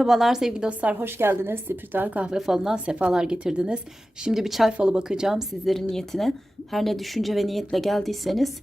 Merhabalar sevgili dostlar, hoş geldiniz. Spiritüel kahve falından sefalar getirdiniz. Şimdi bir çay falı bakacağım sizlerin niyetine. Her ne düşünce ve niyetle geldiyseniz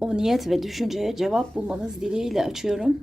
o niyet ve düşünceye cevap bulmanız dileğiyle açıyorum.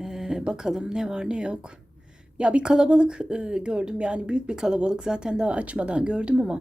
Ee, bakalım ne var ne yok. Ya bir kalabalık e, gördüm yani büyük bir kalabalık zaten daha açmadan gördüm ama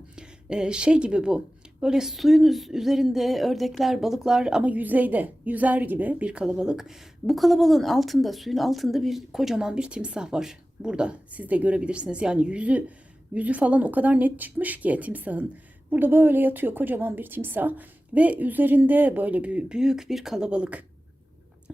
e, şey gibi bu. Böyle suyun üz- üzerinde ördekler, balıklar ama yüzeyde yüzer gibi bir kalabalık. Bu kalabalığın altında, suyun altında bir kocaman bir timsah var. Burada siz de görebilirsiniz. Yani yüzü yüzü falan o kadar net çıkmış ki timsahın. Burada böyle yatıyor kocaman bir timsah ve üzerinde böyle büyük bir kalabalık.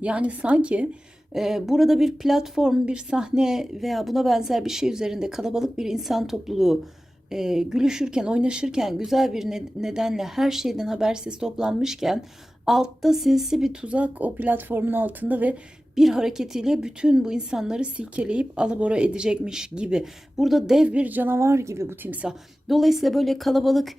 Yani sanki e, burada bir platform, bir sahne veya buna benzer bir şey üzerinde kalabalık bir insan topluluğu e, gülüşürken, oynaşırken, güzel bir ne- nedenle her şeyden habersiz toplanmışken altta sinsi bir tuzak o platformun altında ve bir hareketiyle bütün bu insanları silkeleyip alabora edecekmiş gibi. Burada dev bir canavar gibi bu timsah. Dolayısıyla böyle kalabalık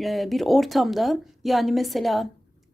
e, bir ortamda yani mesela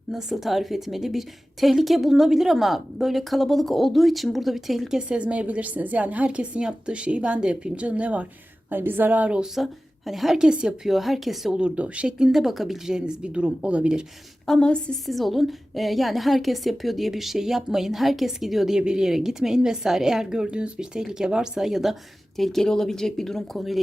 nasıl tarif etmeli bir tehlike bulunabilir ama böyle kalabalık olduğu için burada bir tehlike sezmeyebilirsiniz. Yani herkesin yaptığı şeyi ben de yapayım canım ne var? Hani bir zarar olsa hani herkes yapıyor, herkese olurdu şeklinde bakabileceğiniz bir durum olabilir. Ama siz siz olun e, yani herkes yapıyor diye bir şey yapmayın, herkes gidiyor diye bir yere gitmeyin vesaire. Eğer gördüğünüz bir tehlike varsa ya da tehlikeli olabilecek bir durum konuyla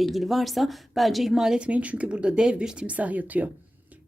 ilgili varsa bence ihmal etmeyin çünkü burada dev bir timsah yatıyor.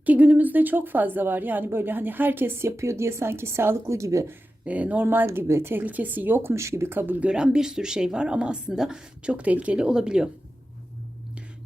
Ki günümüzde çok fazla var. Yani böyle hani herkes yapıyor diye sanki sağlıklı gibi, e, normal gibi, tehlikesi yokmuş gibi kabul gören bir sürü şey var ama aslında çok tehlikeli olabiliyor.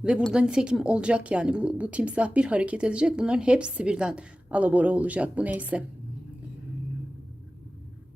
Ve burada nitekim olacak yani bu, bu timsah bir hareket edecek. Bunların hepsi birden alabora olacak. Bu neyse.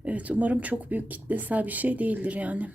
Evet umarım çok büyük kitlesel bir şey değildir yani.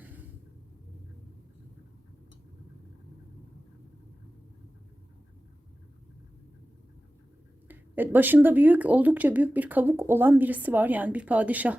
Evet, başında büyük, oldukça büyük bir kabuk olan birisi var. Yani bir padişah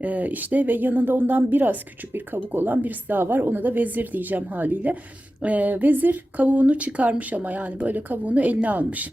e, işte ve yanında ondan biraz küçük bir kabuk olan birisi daha var. Ona da vezir diyeceğim haliyle. E, vezir kavuğunu çıkarmış ama yani böyle kavuğunu eline almış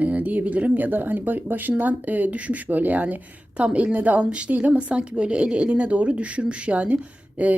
e, diyebilirim. Ya da hani ba- başından e, düşmüş böyle yani tam eline de almış değil ama sanki böyle eli eline doğru düşürmüş yani.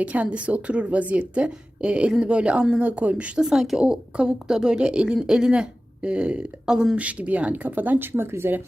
Kendisi oturur vaziyette. Elini böyle alnına koymuş da sanki o kavuk da böyle elin eline e, alınmış gibi yani kafadan çıkmak üzere.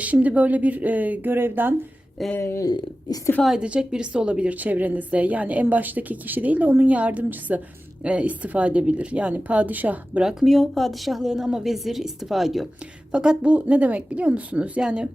Şimdi böyle bir e, görevden e, istifa edecek birisi olabilir çevrenizde. Yani en baştaki kişi değil de onun yardımcısı e, istifa edebilir. Yani padişah bırakmıyor padişahlığını ama vezir istifa ediyor. Fakat bu ne demek biliyor musunuz? Yani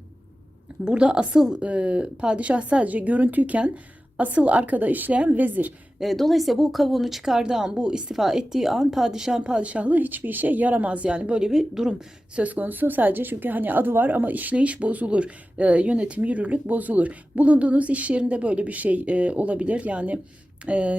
burada asıl e, padişah sadece görüntüyken asıl arkada işleyen vezir. E, Dolayısıyla bu kavuğunu çıkardığı an, bu istifa ettiği an padişahın padişahlığı hiçbir işe yaramaz yani. Böyle bir durum söz konusu sadece çünkü hani adı var ama işleyiş bozulur, E, yönetim yürürlük bozulur. Bulunduğunuz iş yerinde böyle bir şey e, olabilir. Yani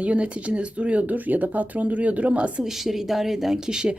yöneticiniz duruyordur ya da patron duruyordur ama asıl işleri idare eden kişi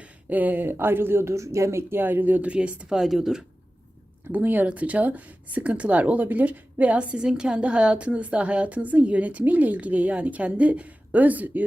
ayrılıyordur, ya ayrılıyordur ya istifa ediyordur bunun yaratacağı sıkıntılar olabilir veya sizin kendi hayatınızda hayatınızın yönetimiyle ilgili yani kendi öz e,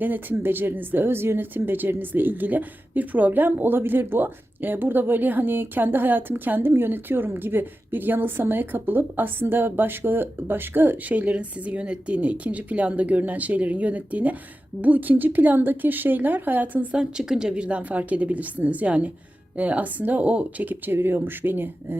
denetim becerinizle, öz yönetim becerinizle ilgili bir problem olabilir bu. E, burada böyle hani kendi hayatımı kendim yönetiyorum gibi bir yanılsamaya kapılıp aslında başka başka şeylerin sizi yönettiğini, ikinci planda görünen şeylerin yönettiğini, bu ikinci plandaki şeyler hayatınızdan çıkınca birden fark edebilirsiniz. Yani e, aslında o çekip çeviriyormuş beni. E,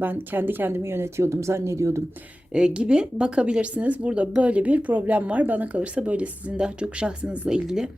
ben kendi kendimi yönetiyordum zannediyordum e, gibi bakabilirsiniz. Burada böyle bir problem var. Bana kalırsa böyle sizin daha çok şahsınızla ilgili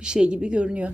bir şey gibi görünüyor.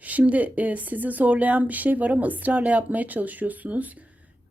Şimdi e, sizi zorlayan bir şey var ama ısrarla yapmaya çalışıyorsunuz.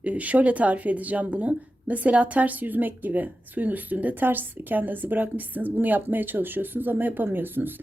E, şöyle tarif edeceğim bunu. Mesela ters yüzmek gibi suyun üstünde ters kendinizi bırakmışsınız. Bunu yapmaya çalışıyorsunuz ama yapamıyorsunuz.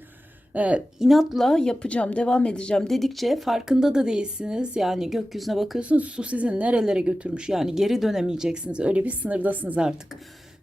E, inatla yapacağım, devam edeceğim dedikçe farkında da değilsiniz. Yani gökyüzüne bakıyorsunuz su sizi nerelere götürmüş. Yani geri dönemeyeceksiniz. Öyle bir sınırdasınız artık.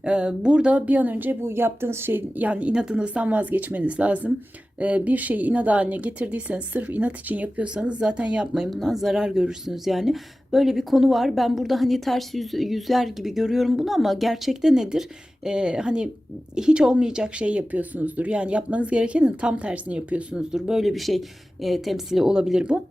E, burada bir an önce bu yaptığınız şey yani inadınızdan vazgeçmeniz lazım. E, bir şeyi inat haline getirdiyseniz sırf inat için yapıyorsanız zaten yapmayın. Bundan zarar görürsünüz yani. Böyle bir konu var. Ben burada hani ters yüz, yüzler gibi görüyorum bunu ama gerçekte nedir? Ee, hani hiç olmayacak şey yapıyorsunuzdur. Yani yapmanız gerekenin tam tersini yapıyorsunuzdur. Böyle bir şey e, temsili olabilir bu.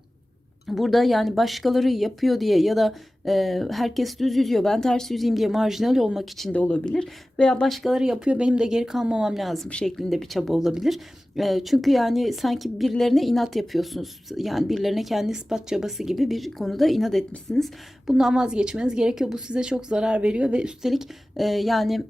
Burada yani başkaları yapıyor diye ya da e, herkes düz yüzüyor ben ters yüzeyim diye marjinal olmak için de olabilir. Veya başkaları yapıyor benim de geri kalmamam lazım şeklinde bir çaba olabilir. E, çünkü yani sanki birilerine inat yapıyorsunuz. Yani birilerine kendi ispat çabası gibi bir konuda inat etmişsiniz. Bundan vazgeçmeniz gerekiyor. Bu size çok zarar veriyor ve üstelik e, yani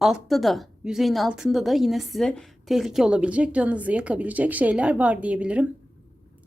altta da yüzeyin altında da yine size tehlike olabilecek canınızı yakabilecek şeyler var diyebilirim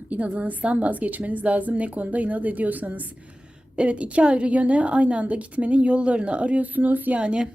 inadınızdan vazgeçmeniz lazım ne konuda inat ediyorsanız. Evet iki ayrı yöne aynı anda gitmenin yollarını arıyorsunuz. Yani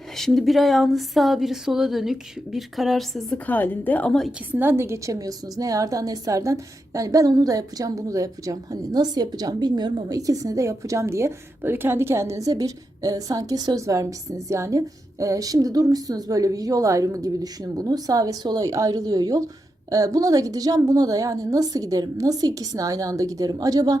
şimdi bir ayağınız sağa biri sola dönük bir kararsızlık halinde ama ikisinden de geçemiyorsunuz. Ne yerden ne eserden. Yani ben onu da yapacağım bunu da yapacağım. Hani nasıl yapacağım bilmiyorum ama ikisini de yapacağım diye böyle kendi kendinize bir e, sanki söz vermişsiniz yani. E, şimdi durmuşsunuz böyle bir yol ayrımı gibi düşünün bunu. Sağ ve sola ayrılıyor yol. E, buna da gideceğim buna da yani nasıl giderim? Nasıl ikisine aynı anda giderim? Acaba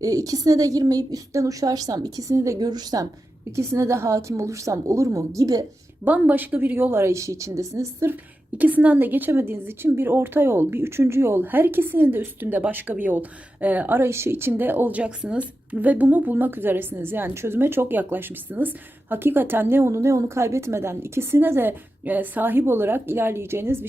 e, ikisine de girmeyip üstten uçarsam, ikisini de görürsem, ikisine de hakim olursam olur mu gibi bambaşka bir yol arayışı içindesiniz. Sırf ikisinden de geçemediğiniz için bir orta yol, bir üçüncü yol, her ikisinin de üstünde başka bir yol e, arayışı içinde olacaksınız ve bunu bulmak üzeresiniz. Yani çözüme çok yaklaşmışsınız. Hakikaten ne onu ne onu kaybetmeden ikisine de e, sahip olarak ilerleyeceğiniz bir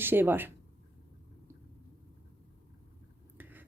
şey var.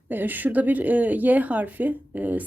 E, şurada bir Y harfi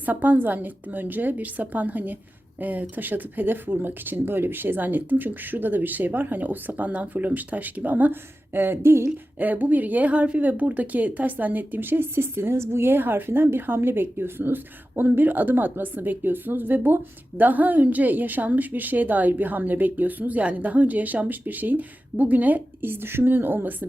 sapan zannettim önce. Bir sapan hani e, taş atıp hedef vurmak için böyle bir şey zannettim. Çünkü şurada da bir şey var. Hani o sapandan fırlamış taş gibi ama e, değil. E, bu bir Y harfi ve buradaki taş zannettiğim şey sizsiniz. Bu Y harfinden bir hamle bekliyorsunuz. Onun bir adım atmasını bekliyorsunuz ve bu daha önce yaşanmış bir şeye dair bir hamle bekliyorsunuz. Yani daha önce yaşanmış bir şeyin bugüne iz düşümünün olmasını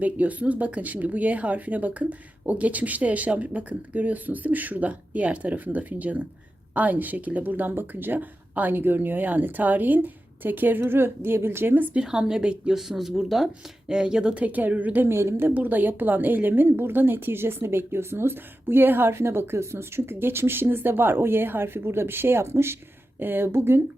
bekliyorsunuz. Bakın şimdi bu Y harfine bakın. O geçmişte yaşanmış bakın görüyorsunuz değil mi şurada diğer tarafında fincanın. Aynı şekilde buradan bakınca aynı görünüyor. Yani tarihin tekerrürü diyebileceğimiz bir hamle bekliyorsunuz burada. E, ya da tekerrürü demeyelim de burada yapılan eylemin burada neticesini bekliyorsunuz. Bu Y harfine bakıyorsunuz. Çünkü geçmişinizde var o Y harfi burada bir şey yapmış. E, bugün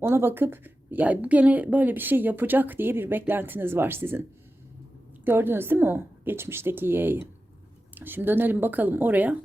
ona bakıp yani bu gene böyle bir şey yapacak diye bir beklentiniz var sizin. Gördünüz değil mi o geçmişteki Y'yi? Şimdi dönelim bakalım oraya.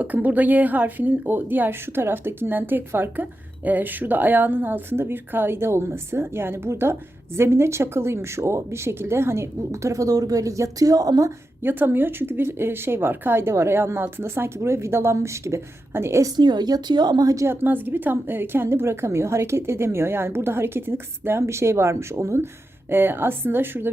Bakın burada Y harfinin o diğer şu taraftakinden tek farkı e, şurada ayağının altında bir kaide olması. Yani burada zemine çakılıymış o bir şekilde hani bu, bu tarafa doğru böyle yatıyor ama yatamıyor çünkü bir e, şey var kaide var ayağının altında sanki buraya vidalanmış gibi. Hani esniyor yatıyor ama hacı yatmaz gibi tam e, kendi bırakamıyor hareket edemiyor. Yani burada hareketini kısıtlayan bir şey varmış onun. E, aslında şurada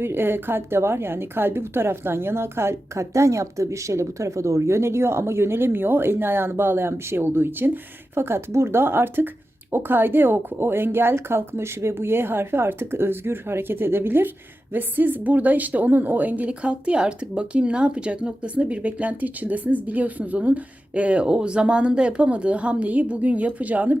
bir e, kalp de var. Yani kalbi bu taraftan yana kalp, kalpten yaptığı bir şeyle bu tarafa doğru yöneliyor ama yönelemiyor. Elini ayağını bağlayan bir şey olduğu için. Fakat burada artık o kaide yok. O engel kalkmış ve bu Y harfi artık özgür hareket edebilir. Ve siz burada işte onun o engeli kalktı ya artık bakayım ne yapacak noktasında bir beklenti içindesiniz. Biliyorsunuz onun e, o zamanında yapamadığı hamleyi bugün yapacağını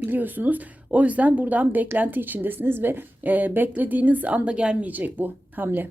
biliyorsunuz. O yüzden buradan beklenti içindesiniz ve e, beklediğiniz anda gelmeyecek bu hamle.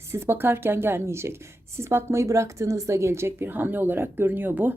Siz bakarken gelmeyecek. Siz bakmayı bıraktığınızda gelecek bir hamle olarak görünüyor bu.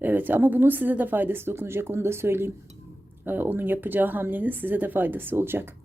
Evet ama bunun size de faydası dokunacak onu da söyleyeyim. Ee, onun yapacağı hamlenin size de faydası olacak.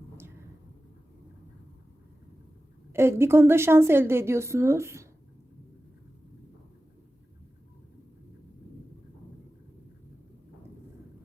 Evet bir konuda şans elde ediyorsunuz.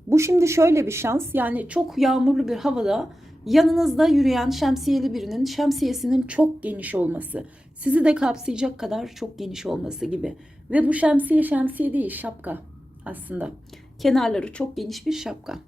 Bu şimdi şöyle bir şans. Yani çok yağmurlu bir havada yanınızda yürüyen şemsiyeli birinin şemsiyesinin çok geniş olması. Sizi de kapsayacak kadar çok geniş olması gibi. Ve bu şemsiye şemsiye değil şapka aslında. Kenarları çok geniş bir şapka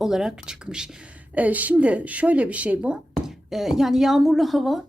olarak çıkmış. Ee, şimdi şöyle bir şey bu. Ee, yani yağmurlu hava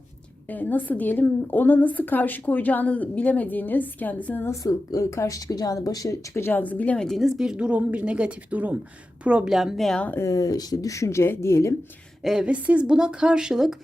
nasıl diyelim ona nasıl karşı koyacağını bilemediğiniz, kendisine nasıl e, karşı çıkacağını, başa çıkacağınızı bilemediğiniz bir durum, bir negatif durum, problem veya e, işte düşünce diyelim. ve siz buna karşılık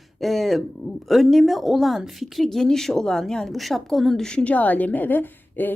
önlemi olan, fikri geniş olan yani bu şapka onun düşünce alemi ve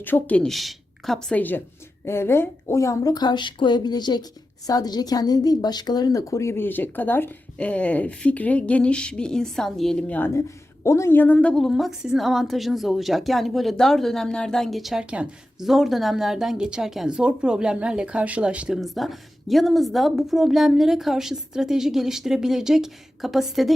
çok geniş, kapsayıcı ve o yağmura karşı koyabilecek sadece kendini değil başkalarını da koruyabilecek kadar e, fikri geniş bir insan diyelim yani. Onun yanında bulunmak sizin avantajınız olacak. Yani böyle dar dönemlerden geçerken, zor dönemlerden geçerken, zor problemlerle karşılaştığımızda yanımızda bu problemlere karşı strateji geliştirebilecek kapasitede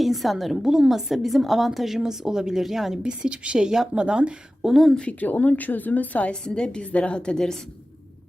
insanların bulunması bizim avantajımız olabilir. Yani biz hiçbir şey yapmadan onun fikri, onun çözümü sayesinde biz de rahat ederiz.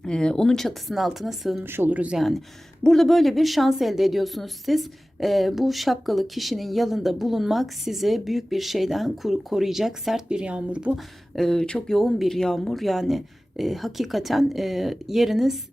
Ee, onun çatısının altına sığınmış oluruz yani. Burada böyle bir şans elde ediyorsunuz siz. Ee, bu şapkalı kişinin yanında bulunmak sizi büyük bir şeyden koruyacak. Sert bir yağmur bu. Ee, çok yoğun bir yağmur. Yani e, hakikaten e, yeriniz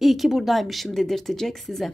iyi ki buradaymışım dedirtecek size.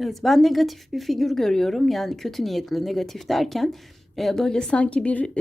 Evet ben negatif bir figür görüyorum. Yani kötü niyetli negatif derken e, böyle sanki bir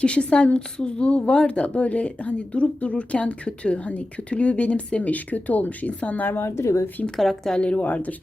kişisel mutsuzluğu var da böyle hani durup dururken kötü hani kötülüğü benimsemiş kötü olmuş insanlar vardır ya böyle film karakterleri vardır.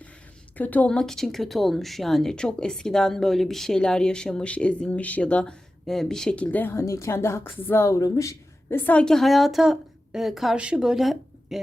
Kötü olmak için kötü olmuş yani. Çok eskiden böyle bir şeyler yaşamış ezilmiş ya da e, bir şekilde hani kendi haksızlığa uğramış ve sanki hayata e, karşı böyle e,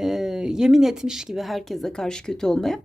yemin etmiş gibi herkese karşı kötü olmaya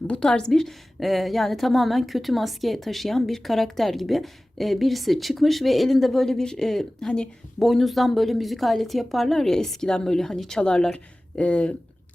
bu tarz bir e, yani tamamen kötü maske taşıyan bir karakter gibi e, birisi çıkmış ve elinde böyle bir e, hani boynuzdan böyle müzik aleti yaparlar ya eskiden böyle hani çalarlar. E,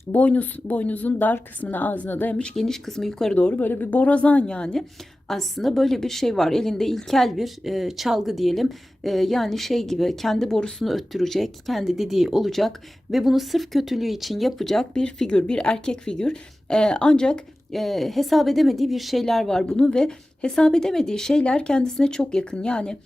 boynuz boynuzun dar kısmına ağzına dayamış geniş kısmı yukarı doğru böyle bir borazan yani. Aslında böyle bir şey var. Elinde ilkel bir e, çalgı diyelim. E, yani şey gibi kendi borusunu öttürecek kendi dediği olacak ve bunu sırf kötülüğü için yapacak bir figür bir erkek figür. E, ancak e, hesap edemediği bir şeyler var bunun ve hesap edemediği şeyler kendisine çok yakın. Yani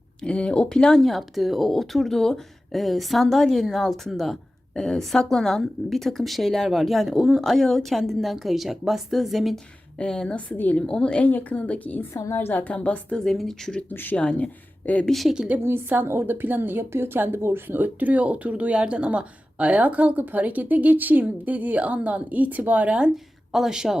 e, o plan yaptığı, o oturduğu e, sandalyenin altında e, saklanan bir takım şeyler var. Yani onun ayağı kendinden kayacak. Bastığı zemin e, nasıl diyelim? Onun en yakınındaki insanlar zaten bastığı zemini çürütmüş yani. E, bir şekilde bu insan orada planını yapıyor, kendi borusunu öttürüyor oturduğu yerden ama ayağa kalkıp harekete geçeyim dediği andan itibaren alaşağı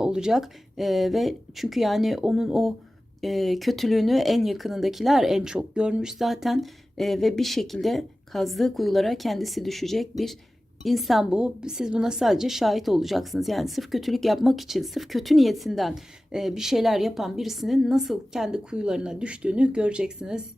olacak e, ve çünkü yani onun o e, kötülüğünü en yakınındakiler en çok görmüş zaten e, ve bir şekilde kazdığı kuyulara kendisi düşecek bir insan bu. Siz buna sadece şahit olacaksınız. Yani sırf kötülük yapmak için, sırf kötü niyetinden e, bir şeyler yapan birisinin nasıl kendi kuyularına düştüğünü göreceksiniz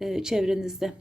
e, çevrenizde.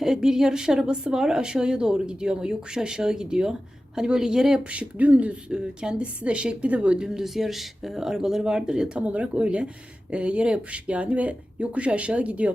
Evet, bir yarış arabası var aşağıya doğru gidiyor ama yokuş aşağı gidiyor. Hani böyle yere yapışık dümdüz e, kendisi de şekli de böyle dümdüz yarış e, arabaları vardır ya tam olarak öyle e, yere yapışık yani ve yokuş aşağı gidiyor.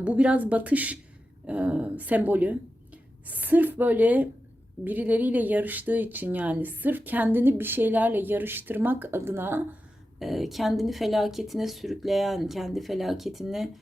Bu biraz batış sembolü. Sırf böyle birileriyle yarıştığı için yani sırf kendini bir şeylerle yarıştırmak adına kendini felaketine sürükleyen, kendi felaketine,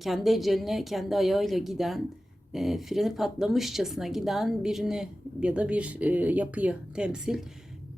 kendi eceline, kendi ayağıyla giden e, freni patlamışçasına giden birini ya da bir e, yapıyı temsil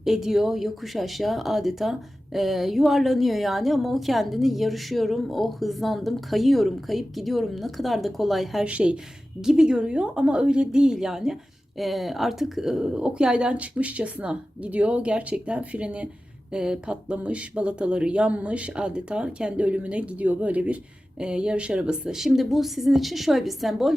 ediyor. Yokuş aşağı adeta e, yuvarlanıyor yani ama o kendini yarışıyorum, o hızlandım, kayıyorum, kayıp gidiyorum ne kadar da kolay her şey gibi görüyor ama öyle değil yani. E, artık e, ok yaydan çıkmışçasına gidiyor. Gerçekten freni e, patlamış, balataları yanmış adeta kendi ölümüne gidiyor böyle bir e, yarış arabası. Şimdi bu sizin için şöyle bir sembol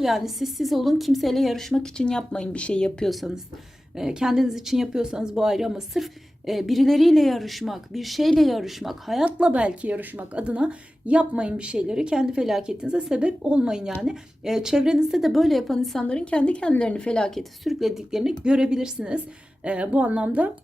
yani siz siz olun kimseyle yarışmak için yapmayın bir şey yapıyorsanız. E, kendiniz için yapıyorsanız bu ayrı ama sırf e, birileriyle yarışmak, bir şeyle yarışmak, hayatla belki yarışmak adına yapmayın bir şeyleri. Kendi felaketinize sebep olmayın yani. E, çevrenizde de böyle yapan insanların kendi kendilerini felakete sürüklediklerini görebilirsiniz. E, bu anlamda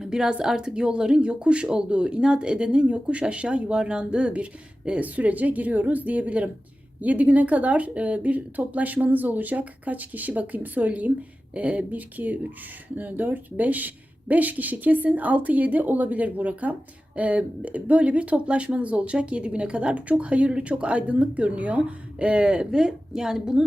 biraz artık yolların yokuş olduğu, inat edenin yokuş aşağı yuvarlandığı bir e, sürece giriyoruz diyebilirim. 7 güne kadar e, bir toplaşmanız olacak. Kaç kişi bakayım söyleyeyim. E, 1, 2, 3, 4, 5, 5 kişi kesin 6-7 olabilir bu rakam. E, böyle bir toplaşmanız olacak 7 güne kadar. Bu çok hayırlı, çok aydınlık görünüyor. E, ve yani bunun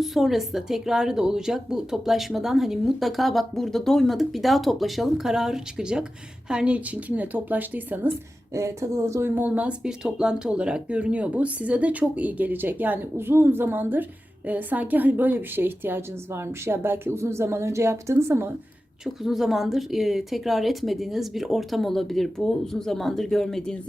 sonrası da tekrarı da olacak. Bu toplaşmadan hani mutlaka bak burada doymadık bir daha toplaşalım kararı çıkacak. Her ne için kimle toplaştıysanız e, tadına doyum olmaz bir toplantı olarak görünüyor bu. Size de çok iyi gelecek. Yani uzun zamandır e, sanki hani böyle bir şeye ihtiyacınız varmış. Ya belki uzun zaman önce yaptığınız ama çok uzun zamandır e, tekrar etmediğiniz bir ortam olabilir bu. Uzun zamandır görmediğiniz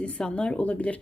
insanlar olabilir.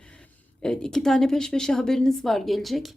Evet, iki tane peş peşe haberiniz var gelecek.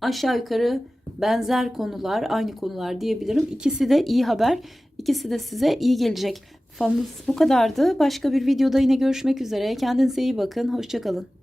Aşağı yukarı benzer konular, aynı konular diyebilirim. İkisi de iyi haber, ikisi de size iyi gelecek. Falımız bu kadardı. Başka bir videoda yine görüşmek üzere. Kendinize iyi bakın. Hoşçakalın.